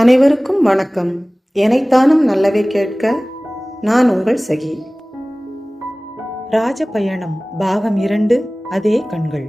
அனைவருக்கும் வணக்கம். எனைத்தானும் நல்லவை கேட்க நான் உங்கள் சகி. ராஜபயணம் பாகம் இரண்டு அதே கண்கள்.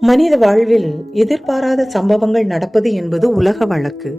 மனித வாழ்வில் எதிர்பாராத சம்பவங்கள் நடப்பது என்பது உலக வழக்கு.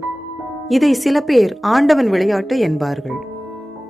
இதை சில பேர் ஆண்டவன் விளையாட்டு என்பார்கள்.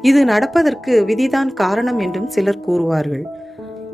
இது நடப்பதற்கு விதிதான் காரணம் என்றும் சிலர் கூறுவார்கள்.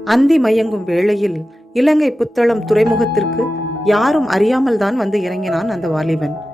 அந்தி மயங்கும் வேளையில் இலங்கை புத்தளம் துறைமுகத்திற்கு யாரும் அறியாமல் தான் வந்து இறங்கினான் அந்த வாலிபன்.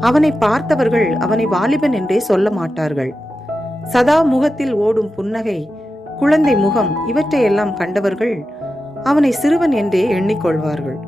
அவனை பார்த்தவர்கள் அவனை வாலிபன் என்றே சொல்ல மாட்டார்கள். சதா முகத்தில் ஓடும் புன்னகை குழந்தை முகம் இவற்றையெல்லாம் கண்டவர்கள் அவனை சிறுவன் என்றே எண்ணிக்கொள்வார்கள்.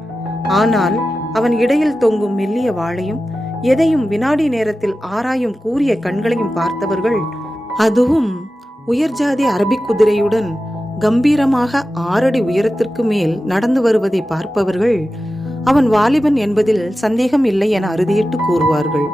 ஆனால் அவன் இடையில் தொங்கும் மெல்லிய வாளையும் எதையும் வினாடி நேரத்தில் ஆராயும் கூறிய கண்களையும் பார்த்தவர்கள் அதுவும் உயர்ஜாதி அரபிக் குதிரையுடன் கம்பீரமாக ஆறடி உயரத்திற்கு மேல் நடந்து வருவதை பார்ப்பவர்கள் அவன் வாலிபன் என்பதில் சந்தேகம் இல்லை என அறுதியிட்டு கூறுவார்கள்.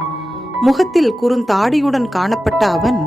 முகத்தில் குறுந்தாடியுடன் காணப்பட்ட அவன்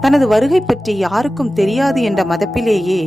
தனது வருகை பற்றி யாருக்கும் தெரியாது என்ற மதப்பிலேயே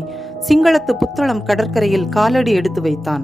சிங்களத்து புத்தளம் கடற்கரையில் காலடி எடுத்து வைத்தான்.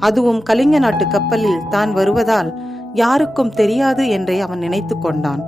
அதுவும் கலிங்க நாட்டு கப்பலில் தான் வருவதால் யாருக்கும் தெரியாது என்றே அவன் நினைத்து கொண்டான்.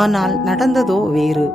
ஆனால் நடந்ததோ வேறு.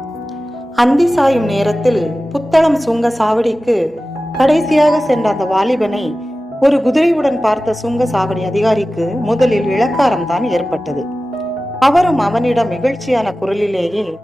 அந்தி சாயும் நேரத்தில் புத்தளம் சுங்க சாவடிக்கு கடைசியாக சென்ற அந்த வாலிபனை ஒரு குதிரையுடன் பார்த்த சுங்க சாவடி அதிகாரிக்கு முதலில் இளக்காரம் தான் ஏற்பட்டது. அவரும் அவனிடம் நிகழ்ச்சியான குரலிலேயே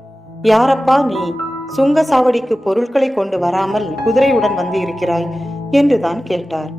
யாரப்பா நீ? சுங்க சாவடிக்கு பொருட்களை கொண்டு வராமல் குதிரையுடன் வந்து இருக்கிறாய் என்றுதான் கேட்டார்.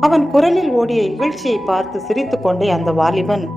அவன் குரலில் ஓடிய இகழ்ச்சியை பார்த்து சிரித்துக் கொண்டே அந்த வாலிபன்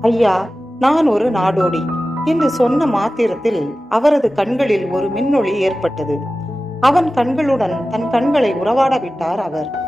ஐயா நான் ஒரு நாடோடி என்று சொன்ன மாத்திரத்தில் அவரது கண்களில் ஒரு மின்னொளி ஏற்பட்டது. அவன் கண்களுடன் தன் கண்களை உறவாட விட்டார் அவர்.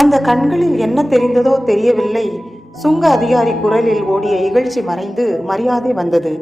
அந்த கண்களில் என்ன தெரிந்ததோ தெரியவில்லை. சுங்க அதிகாரி குரலில் ஓடிய இகழ்ச்சி மறைந்து மரியாதை வந்தது.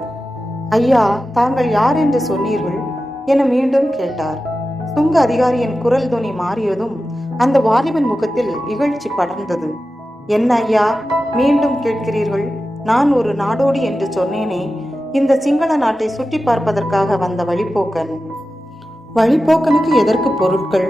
ஐயா தாங்கள் யார் என்று சொன்னீர்கள்? என மீண்டும் கேட்டார். சுங்க அதிகாரியின் குரல் துணி மாறியதும் அந்த வாலிபன் முகத்தில் இகழ்ச்சி படர்ந்தது. என்ன ஐயா மீண்டும் கேட்கிறீர்கள்? நான் ஒரு நாடோடி என்று சொன்னேனே. இந்த சிங்கள நாட்டை சுட்டி பார்ப்பதற்காக வந்த வழிப்போக்கன். வழிப்போக்கனுக்கு எதற்கு பொருட்கள்?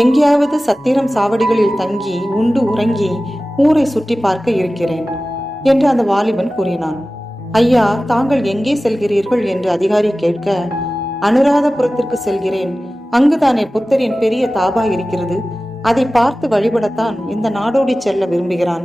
எங்கேயாவது சத்திரம் சாவடிகளில் தங்கி உண்டு உறங்கி ஊரை சுற்றி பார்க்க இருக்கிறேன் என்று அந்த வாலிபன் கூறினான். ஐயா தாங்கள் எங்கே செல்கிறீர்கள்? என்று அதிகாரி கேட்க அனுராதபுரத்திற்கு செல்கிறேன். அங்குதானே புத்தரின் பெரிய தாபா இருக்கிறது. அதை பார்த்து வழிபடத்தான் இந்த நாடோடி செல்ல விரும்புகிறான்.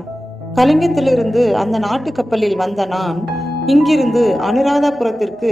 கலிங்கத்திலிருந்து அந்த நாட்டு கப்பலில் வந்த நான் இங்கிருந்து அனுராதபுரத்திற்கு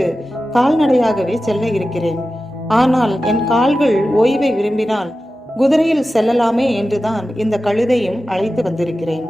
கால்நடையாகவே செல்ல இருக்கிறேன். ஆனால் என் கால்கள் ஓய்வை விரும்பினால் குதிரையில் செல்லலாமே என்றுதான் இந்த கழுதையும் அழைத்து வந்திருக்கிறேன்.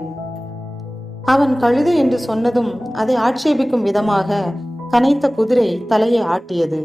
அவன் கழுதை என்று சொன்னதும் அதை ஆட்சேபிக்கும் விதமாக கனைத்த குதிரை தலையை ஆட்டியது.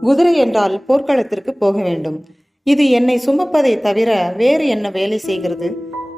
குதிரை என்றால் போர்க்களத்திற்கு போக வேண்டும். இது என்னை சுமப்பதை தவிர வேறு என்ன வேலை செய்கிறது?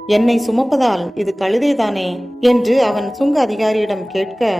என்னை சுமப்பதால் இது கழுதைதானே? என்று அவன் சுங்க அதிகாரியிடம் கேட்க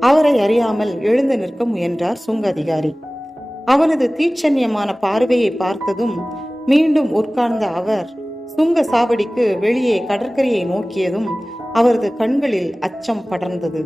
அவரை அறியாமல் எழுந்து நிற்க முயன்றார் சுங்க அதிகாரி. அவனது தீட்சண்யமான பார்வையை பார்த்ததும் மீண்டும் உட்கார்ந்த அவர் சுங்க சாவடிக்கு வெளியே கடற்கரையை நோக்கியதும் அவரது கண்களில் அச்சம் படர்ந்தது.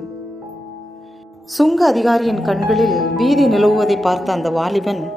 சுங்க அதிகாரியின் கண்களில் பீதி நிலவுவதை பார்த்த அந்த வாலிபன்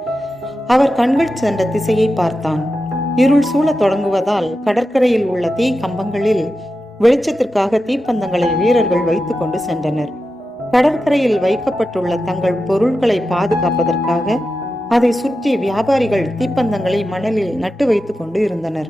அவர் கண்கள் சென்ற திசையை பார்த்தான். இருள் சூழத் தொடங்குவதால் கடற்கரையில் உள்ள தீ கம்பங்களில் வெளிச்சத்திற்காக தீப்பந்தங்களை வீரர்கள் வைத்துக் கொண்டு சென்றனர். கடற்கரையில் வைக்கப்பட்டுள்ள தங்கள் பொருட்களை பாதுகாப்பதற்காக அதை சுற்றி வியாபாரிகள் தீப்பந்தங்களை மணலில் நட்டு வைத்துக் கொண்டு இருந்தனர்.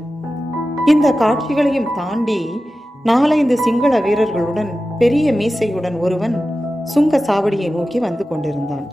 இந்த காட்சிகளையும் தாண்டி நாலைந்து சிங்கள வீரர்களுடன் பெரிய மீசையுடன் ஒருவன் சுங்க சாவடியை நோக்கி வந்து கொண்டிருந்தான்.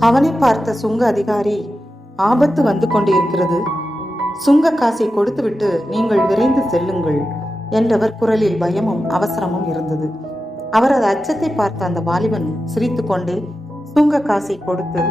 அவனை பார்த்த சுங்க அதிகாரி ஆபத்து வந்து கொண்டிருக்கிறது. சுங்க காசை கொடுத்துவிட்டு நீங்கள் விரைந்து செல்லுங்கள் என்றவர் குரலில் பயமும் அவசரமும் இருந்தது. அவரது அச்சத்தை பார்த்த அந்த வாலிபன் சிரித்துக்கொண்டே சுங்க காசை கொடுத்து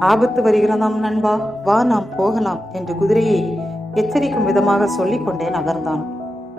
ஆபத்து வருகிறதாம் நண்பா. வா நாம் போகலாம் என்று குதிரையை எச்சரிக்கும் விதமாக சொல்லிக் கொண்டே நகர்ந்தான்.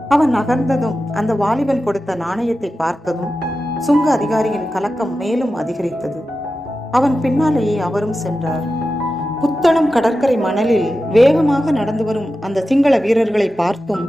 அவன் நகர்ந்ததும் அந்த வாலிபன் கொடுத்த நாணயத்தை பார்த்ததும் சுங்க அதிகாரியின் கலக்கம் மேலும் அதிகரித்தது. அவன் பின்னாலேயே அவரும் சென்றார். புத்தளம் கடற்கரை மணலில் வேகமாக நடந்து வரும் அந்த சிங்கள வீரர்களை பார்த்தும்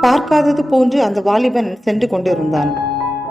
பார்க்காதது போன்று அந்த வாலிபன் சென்று கொண்டிருந்தான்.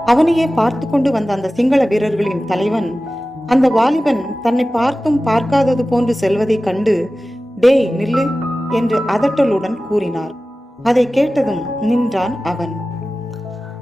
அவனையே பார்த்து கொண்டு வந்த அந்த சிங்கள வீரர்களின் தலைவன் அந்த வாலிபன் தன்னை பார்த்தும் பார்க்காதது போன்று செல்வதை கண்டு டேய் நில்லு என்று அதட்டலுடன் கூறினார். அதை கேட்டதும் நின்றான் அவன்.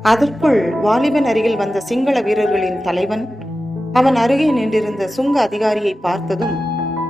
அதற்குள் வாலிபன் அருகில் வந்த சிங்கள வீரர்களின் தலைவன் அவன் அருகே நின்றிருந்த சுங்க அதிகாரியை பார்த்ததும்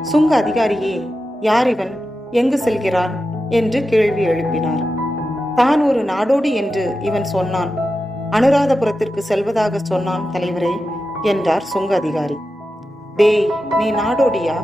சுங்க அதிகாரியே யார் இவன் எங்கு செல்கிறான்? என்று கேள்வி எழுப்பினார். தான் ஒரு நாடோடி என்று இவன் சொன்னான். அனுராதபுரத்திற்கு செல்வதாக சொன்னான் தலைவரே. என்றார் சுங்க அதிகாரி. டேய் நீ நாடோடியா?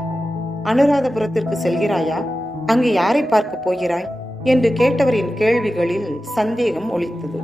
அனுராதபுரத்திற்கு செல்கிறாயா? அங்கு யாரை பார்க்க போகிறாய்? என்று கேட்டவரின் கேள்விகளில் சந்தேகம் ஒலித்தது.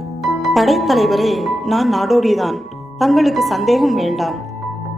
படைத்தலைவரே நான் நாடோடிதான். தங்களுக்கு சந்தேகம் வேண்டாம்.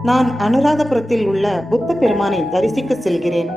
நான் அனுராதபுரத்தில் உள்ள புத்த பெருமானை தரிசிக்க செல்கிறேன்.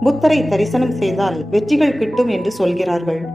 புத்தரை தரிசனம் செய்தால் வெற்றிகள் கிட்டும் என்று சொல்கிறார்கள்.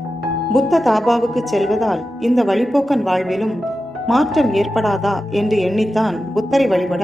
புத்த தாபாவுக்கு செல்வதால் இந்த வழிபோக்கன் வாழ்விலும் மாற்றம் ஏற்படாதா என்று எண்ணித்தான் புத்தரை வழிபட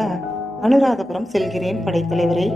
அனுராதபுரம் செல்கிறேன் படைத்தலைவரே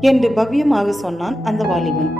என்று பவ்யமாக சொன்னான் அந்த வாலிபன்.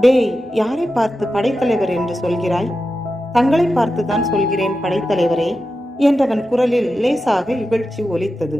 டேய் யாரை பார்த்து படைத்தலைவர் என்று சொல்கிறாய்? தங்களை பார்த்துதான் சொல்கிறேன் படைத்தலைவரே என்றவன் குரலில் லேசாக இகழ்ச்சி ஒலித்தது.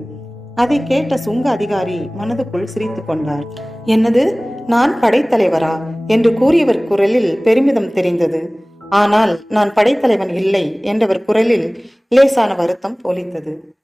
அதை கேட்ட சுங்க அதிகாரி மனதுக்குள் சிரித்து கொண்டார். என்னது? நான் படைத்தலைவரா என்று கூறியவர் குரலில் பெருமிதம் தெரிந்தது. ஆனால் நான் படைத்தலைவன் இல்லை என்றவர் குரலில் லேசான வருத்தம் போலித்தது.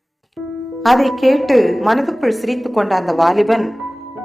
அதை கேட்டு மனதுக்குள் சிரித்துக் கொண்ட அந்த வாலிபன்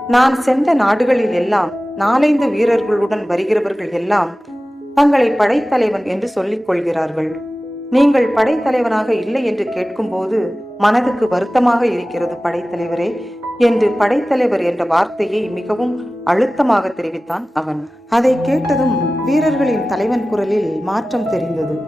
நான் சென்ற நாடுகளில் எல்லாம் நாலைந்து வீரர்களுடன் வருகிறவர்கள் எல்லாம் தங்களை படைத்தலைவன் என்று சொல்லிக் கொள்கிறார்கள். நீங்கள் படைத்தலைவராக இல்லை என்று கேட்கும்போது மனதுக்கு வருத்தமாக இருக்கிறது படைத்தலைவரே என்று படைத்தலைவர் என்ற வார்த்தையை மிகவும் அழுத்தமாக தெரிவித்தான் அவன். அதை கேட்டதும் வீரர்களின் தலைவன் குரலில் மாற்றம் தெரிந்தது.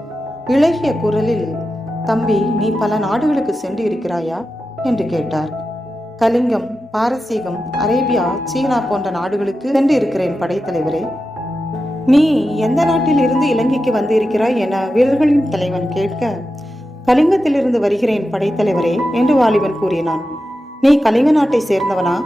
இளகிய குரலில் தம்பி நீ பல நாடுகளுக்கு சென்று இருக்கிறாயா? என்று கேட்டார். கலிங்கம் பாரசீகம் அரேபியா சீனா போன்ற நாடுகளுக்கு சென்று இருக்கிறேன் படைத்தலைவரே. நீ எந்த நாட்டில் இருந்து இலங்கைக்கு வந்திருக்கிறாய் என வீரர்களின் தலைவன் கேட்க கலிங்கத்திலிருந்து வருகிறேன் படைத்தலைவரே என்று வாலிபன் கூறினான். நீ கலிங்க நாட்டை சேர்ந்தவனா?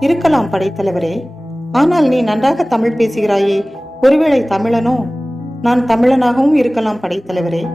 இருக்கலாம் படைத்தலைவரே. ஆனால் நீ நன்றாக தமிழ் பேசுகிறாயே. ஒருவேளை தமிழனோ? நான் தமிழனாகவும் இருக்கலாம் படைத்தலைவரே.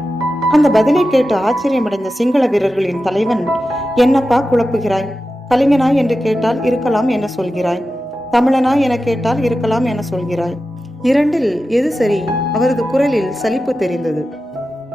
அந்த பதிலை கேட்டு ஆச்சரியமடைந்த சிங்கள வீரர்களின் தலைவன் என்னப்பா குழப்புகிறாய்? கலிங்கனா? என்று கேட்டால் இருக்கலாம் என சொல்கிறாய். தமிழனா? என கேட்டால் இருக்கலாம் என சொல்கிறாய். இரண்டில் எது சரி? அவரது குரலில் சலிப்பு தெரிந்தது.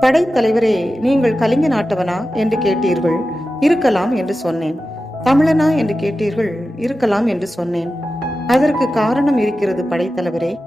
படைத்தலைவரே நீங்கள் கலிங்க நாட்டவனா என்று கேட்டீர்கள். இருக்கலாம் என்று சொன்னேன். தமிழனா? என்று கேட்டீர்கள். இருக்கலாம் என்று சொன்னேன். அதற்கு காரணம் இருக்கிறது படைத்தலைவரே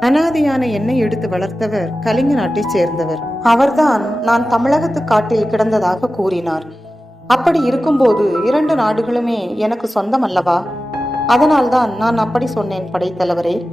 அனாதியான என்னை எடுத்து வளர்த்தவர் கலிங்க நாட்டைச் சேர்ந்தவர். அவர்தான் நான் தமிழகத்து காட்டில் கிடந்ததாக கூறினார். அப்படி இருக்கும்போது இரண்டு நாடுகளுமே எனக்கு சொந்தம் அல்லவா அதனால்தான் நான் அப்படி சொன்னேன் படைத்தலைவரே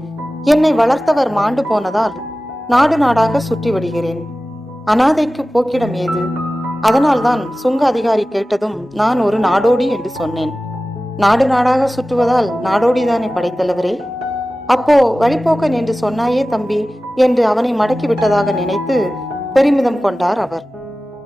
என்னை வளர்த்தவர் மாண்டு போனதால் நாடு நாடாக சுற்றி விடுகிறேன். அனாதைக்கு போக்கிடம் ஏது? அதனால்தான் சுங்க அதிகாரி கேட்டதும் நான் ஒரு நாடோடி என்று சொன்னேன். நாடு நாடாக சுற்றுவதால் நாடோடிதானே படைத்தலைவரே? அப்போ வழிபோக்கன் என்று சொன்னாயே தம்பி என்று அவனை மடக்கி விட்டதாக நினைத்து பெருமிதம் கொண்டார் அவர்.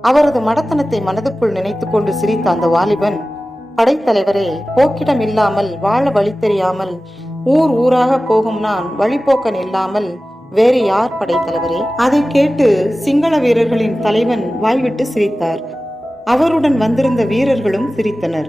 அவரது மடத்தனத்தை மனதுக்குள் நினைத்து கொண்டு சிரித்த அந்த வாலிபன் படைத்தலைவரே போக்கிடம் இல்லாமல் வாழ வழி தெரியாமல் ஊர் ஊராக போகும் நான் வழிபோக்கன் இல்லாமல் வேறு யார் படைத்தலைவரே? அதை கேட்டு சிங்கள வீரர்களின் தலைவன் வாய்விட்டு சிரித்தார். அவருடன் வந்திருந்த வீரர்களும் சிரித்தனர்.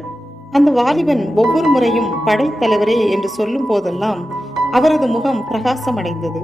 அந்த வாலிபன் ஒவ்வொரு முறையும் படைத்தலைவரே என்று சொல்லும் போதெல்லாம் அவரது முகம் பிரகாசமடைந்தது.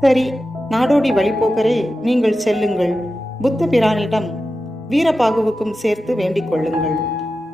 சரி நாடோடி வழிபோக்கரே நீங்கள் செல்லுங்கள். புத்த பிரானிடம் வீரபாகுவுக்கும் சேர்த்து வேண்டிக் கொள்ளுங்கள்.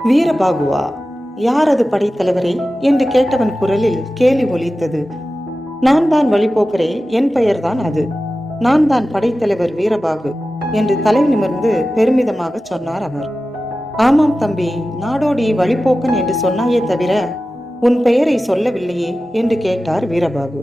வீரபாகுவா? யார் அது படைத்தலைவரே? என்று கேட்டவன் குரலில் கேலி ஒலித்தது. நான் தான் வழிபோக்கரே என் பெயர்தான் அது. நான் தான் படைத்தலைவர் வீரபாகு என்று தலை நிமிர்ந்து பெருமிதமாக சொன்னார் அவர். ஆமாம் தம்பி நாடோடி வழிபோக்கன் என்று சொன்னாயே தவிர உன் பெயரை சொல்லவில்லையே என்று கேட்டார் வீரபாகு.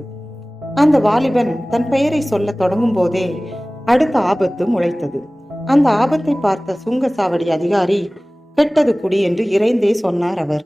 அந்த வாலிபன் தன் பெயரை சொல்ல தொடங்கும் போதே அடுத்த ஆபத்து முளைத்தது. அந்த ஆபத்தை பார்த்த சுங்க சாவடி அதிகாரி கெட்டது குடி என்று இறைந்தே சொன்னார் அவர்.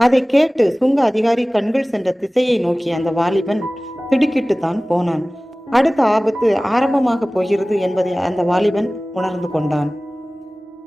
அதை கேட்டு சுங்க அதிகாரி கண்கள் சென்ற திசையை நோக்கிய அந்த வாலிபன் திடுக்கிட்டு தான் போனான். அடுத்த ஆபத்து ஆரம்பமாக போகிறது என்பதை அந்த வாலிபன் உணர்ந்து கொண்டான்.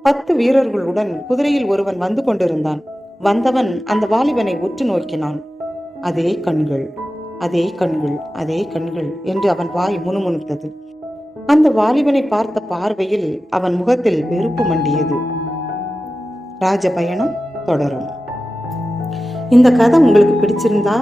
பத்து வீரர்களுடன் குதிரையில் ஒருவன் வந்து கொண்டிருந்தான். வந்தவன் அந்த வாலிபனை உற்று நோக்கினான். அதே கண்கள் அதே கண்கள் அதே கண்கள் என்று அவன் வாய் முணுமுணுத்தது. அந்த வாலிபனை பார்த்த பார்வையில் அவன் முகத்தில் வெறுப்பு மண்டியது. ராஜபயணம் தொடரும். இந்த கதை உங்களுக்கு பிடிச்சிருந்தா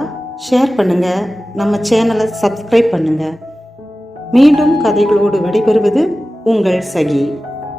ஷேர் பண்ணுங்க. நம்ம சேனலை சப்ஸ்கிரைப் பண்ணுங்க. மீண்டும் கதைகளோடு விடைபெறுவது உங்கள் சகி.